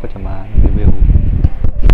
ก็จะมาในเวล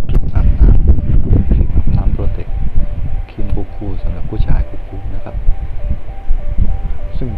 ครีมอาบน้ำครีมอาบน้ำโปรเทคครีมคูคูสำหรับผู้ชายคูคูนะครับ ซึ่ง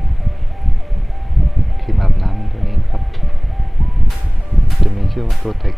ครีมอาบน้ำตัวนี้นะครับ จะมีชื่อว่าโปรเทค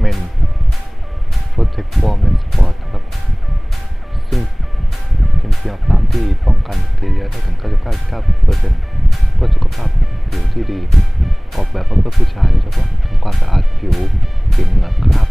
เมนโปรเทคฟอร์เมนสปอร์ตนะครับ ซึ่งเป็นครีมอาบน้ำที่ป้องกันแบคทีเรียได้ถึง 99.9%เพื่อสุขภาพผิวที่ดี ออกแบบมาเพื่อผู้ชายโดยเฉพาะ ริงๆนะครับ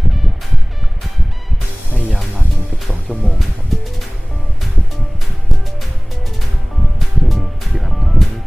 ให้ยาวนานถึง 12 ชั่วโมงครับซึ่งที่รับน้ำนี้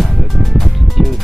มาเลยถึงความชื่น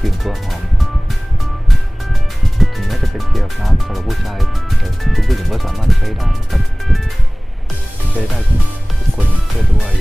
กลิ่นตัวหอม ถึงแม้จะเป็นเกลือวน้ำสำหรับผู้ชาย แต่คุณผู้หญิงก็สามารถใช้ได้นะครับ ใช้ได้ทุกคนเพื่อด้วย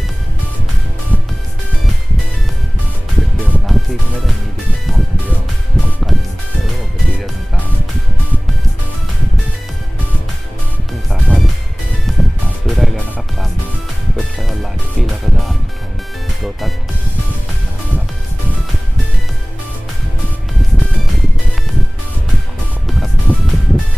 เป็นเกลือวน้ำที่ไม่ได้มีดี Sultan.